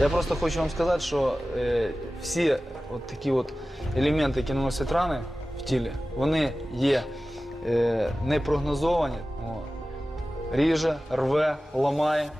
Я просто хочу вам сказати, що е, всі от такі от елементи, які наносять рани в тілі, вони є е, непрогнозовані. От. Ріже, рве, ламає.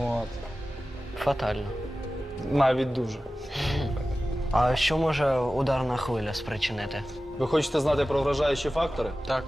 От. Фатально. Навіть дуже. А що може ударна хвиля спричинити? Ви хочете знати про вражаючі фактори? Так.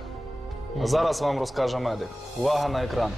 А зараз вам розкаже медик. Увага на екран.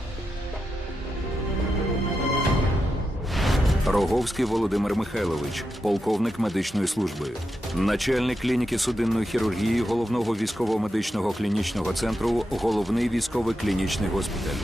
Роговський Володимир Михайлович, полковник медичної служби, начальник клініки судинної хірургії головного військово-медичного клінічного центру, головний військовий клінічний госпіталь.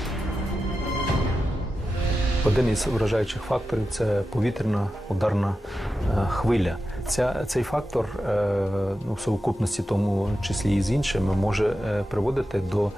Один із вражаючих факторів це повітряна ударна е, хвиля. Ця, цей фактор е, ну, в совокупності, тому числі і з іншими, може е, приводити до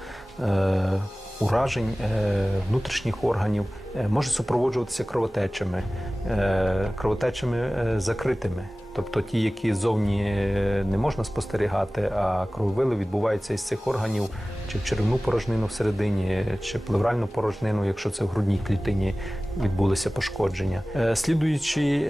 уражень е, внутрішніх органів, е, може супроводжуватися кровотечами, е, кровотечами закритими. Тобто ті, які ззовні е, не можна спостерігати, а крововили відбуваються із цих органів чи в черевну порожнину всередині, чи плевральну порожнину, якщо це в грудній клітині відбулися пошкодження. Слідуючий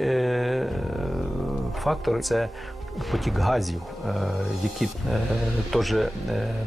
фактор це потік газів, е, які е, теж е,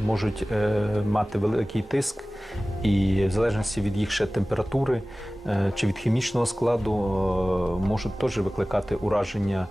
можуть мати великий тиск, і в залежності від їх ще температури чи від хімічного складу можуть теж викликати ураження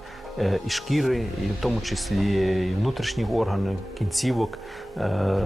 і шкіри, і в тому числі і внутрішніх органів, кінцівок.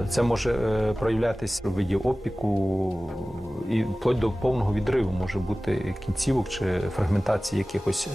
Це може проявлятися в виді опіку і вплоть до повного відриву може бути кінцівок чи фрагментації якихось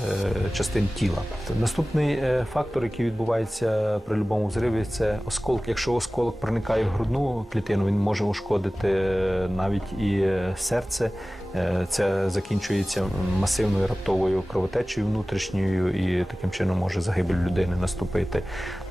частин тіла. Наступний фактор, який відбуваються при будь-якому взриві, це осколок. Якщо осколок проникає в грудну клітину, він може ушкодити е, навіть і е, серце. Е, Це закінчується масивною раптовою кровотечею внутрішньою, і таким чином може загибель людини наступити.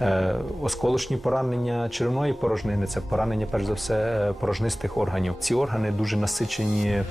Е, Осколочні поранення черевної порожнини це поранення, перш за все, е, порожнистих органів. Ці органи дуже насичені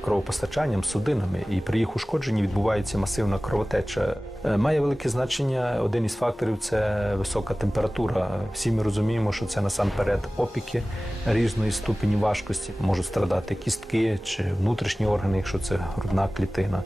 кровопостачанням, судинами, і при їх ушкодженні відбувається масивна кровотеча. Має велике значення. Один із факторів це висока температура. Всі ми розуміємо, що це насамперед опіки різної ступені важкості. Можуть страдати кістки чи внутрішні органи, якщо це грудна клітина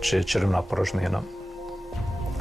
чи черевна порожнина.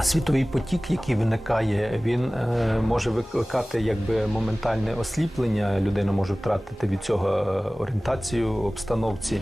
Світовий потік, який виникає, він е, може викликати якби моментальне осліплення. Людина може втратити від цього е, орієнтацію обстановці,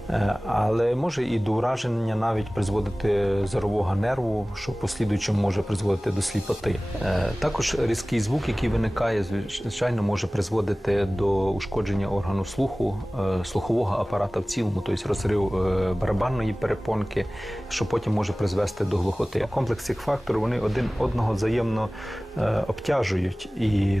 але може і до ураження навіть призводити зорового нерву, що в послідуючому може призводити до сліпоти. Е, також різкий звук, який виникає, звичайно, може призводити до ушкодження органу слуху, е, слухового апарата в цілому, тобто розрив е, барабанної перепонки, що потім може призвести до глухоти. Комплекс цих факторів вони один одного взаємно е, обтяжують, і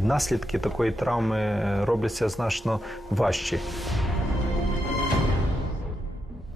наслідки такої травми е, робляться значно важчі.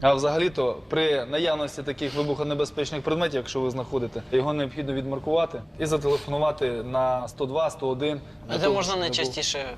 А взагалі-то при наявності таких вибухонебезпечних предметів, якщо ви знаходите, його необхідно відмаркувати і зателефонувати на 102, 101. А де можна найчастіше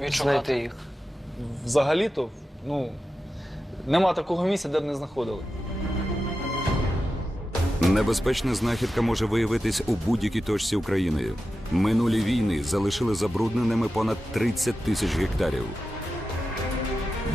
відшукати їх? Взагалі-то, ну, нема такого місця, де б не знаходили. Небезпечна знахідка може виявитись у будь-якій точці України. Минулі війни залишили забрудненими понад 30 тисяч гектарів.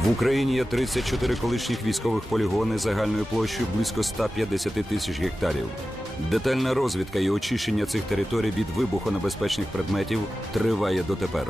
В Україні є 34 колишніх військових полігони загальною площею близько 150 тисяч гектарів. Детальна розвідка і очищення цих територій від вибухонебезпечних предметів триває дотепер.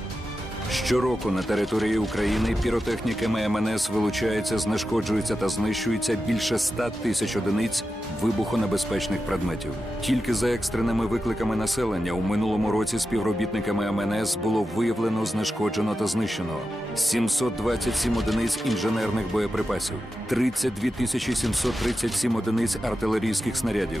Щороку на території України піротехніками МНС вилучається, знешкоджується та знищується більше 100 тисяч одиниць вибухонебезпечних предметів. Тільки за екстреними викликами населення у минулому році співробітниками МНС було виявлено, знешкоджено та знищено 727 одиниць інженерних боєприпасів, 32 тисячі 737 одиниць артилерійських снарядів,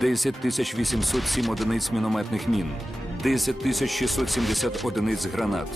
10 тисяч 807 одиниць мінометних мін. 10 тисяч 670 одиниць гранат,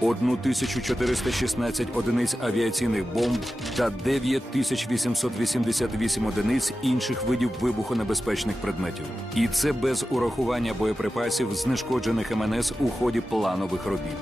1 тисячу 416 одиниць авіаційних бомб та 9 тисяч 888 одиниць інших видів вибухонебезпечних предметів. І це без урахування боєприпасів, знешкоджених МНС у ході планових робіт.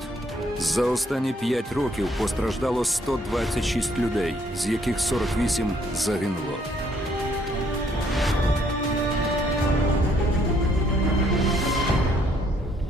За останні 5 років постраждало 126 людей, з яких 48 загинуло.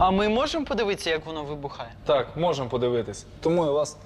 А ми можемо подивитися, як воно вибухає? Так, можемо подивитись. Тому я вас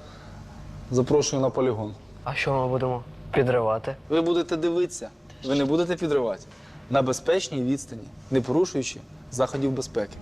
запрошую на полігон. А що ми будемо підривати? Ви будете дивитися, ви не будете підривати на безпечній відстані, не порушуючи заходів безпеки.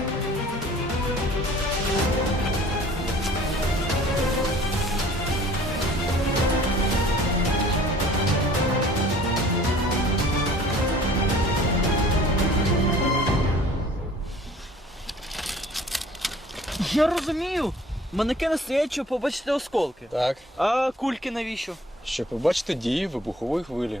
Я розумію. Манекени стоять, щоб побачити осколки. Так, А кульки навіщо? щоб побачити дії вибухової хвилі.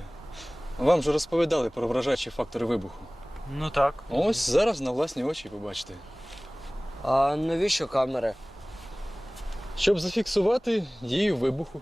Вам же розповідали про вражаючі фактори вибуху. Ну так. Ось зараз на власні очі побачите. А навіщо камери? Щоб зафіксувати дію вибуху.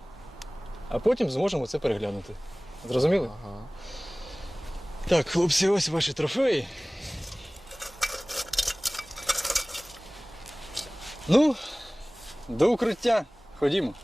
А потім зможемо це переглянути. Зрозуміли? Ага. Так, хлопці, ось ваші трофеї. Ну, до укриття. Ходімо.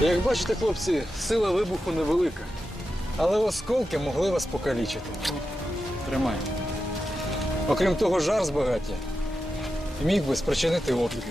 Як бачите, хлопці, сила вибуху невелика. Але осколки могли вас покалічити. Тримай. Окрім того, жар з багаття міг би спричинити опіки.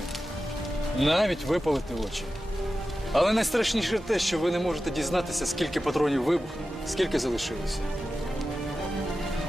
Навіть випалити очі. Але найстрашніше те, що ви не можете дізнатися, скільки патронів вибухнуло, скільки залишилося.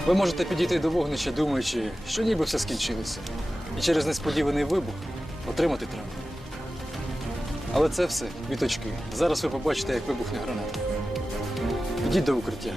Ви можете підійти до вогнища, думаючи, що ніби все скінчилося. І через несподіваний вибух отримати травму. Але це все віточки. Зараз ви побачите, як вибухне граната. Ідіть до укриття.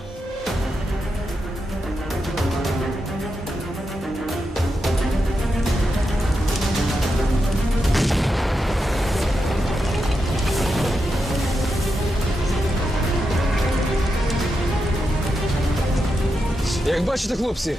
Як бачите, хлопці,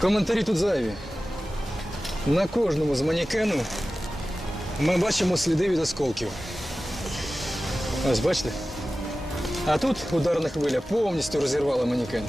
коментарі тут зайві. На кожному з манікену ми бачимо сліди від осколків. Ось бачите? А тут ударна хвиля повністю розірвала манікен.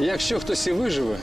Якщо хтось і виживе,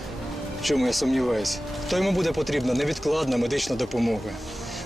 в чому я сумніваюся, то йому буде потрібна невідкладна медична допомога.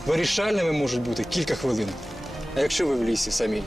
Вирішальними можуть бути кілька хвилин. А якщо ви в лісі самі,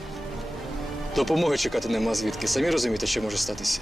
допомоги чекати нема звідки. Самі розумієте, що може статися.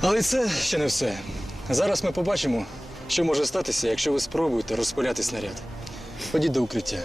Але це ще не все. Зараз ми побачимо, що може статися, якщо ви спробуєте розпиляти снаряд. Ходіть до укриття.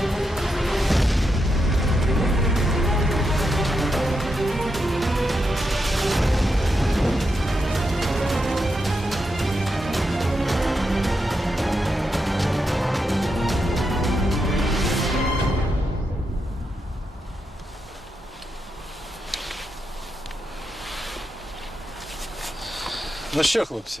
Ну що, хлопці?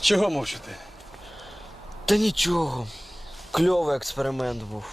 Чого мовчите? Та нічого. Кльовий експеримент був.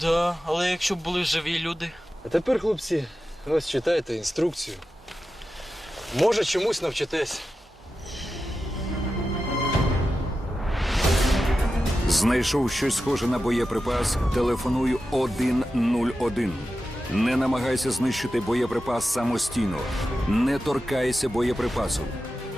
Да, але якщо б були живі люди. А тепер, хлопці, ось читайте інструкцію. Може, чомусь навчитесь. Знайшов щось схоже на боєприпас, телефоную 101. Не намагайся знищити боєприпас самостійно. Не торкайся боєприпасу.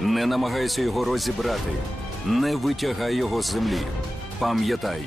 Не намагайся його розібрати. Не витягай його з землі. Пам'ятай,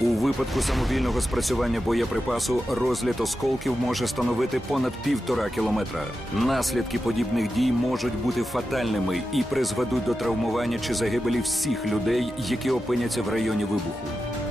у випадку самовільного спрацювання боєприпасу розліт осколків може становити понад півтора кілометра. Наслідки подібних дій можуть бути фатальними і призведуть до травмування чи загибелі всіх людей, які опиняться в районі вибуху.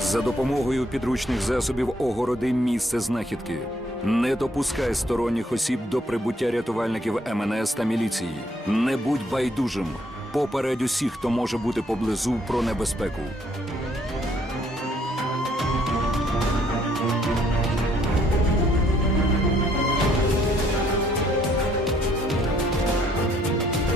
За допомогою підручних засобів огороди місце знахідки. Не допускай сторонніх осіб до прибуття рятувальників МНС та міліції. Не будь байдужим. Попередь усіх, хто може бути поблизу про небезпеку.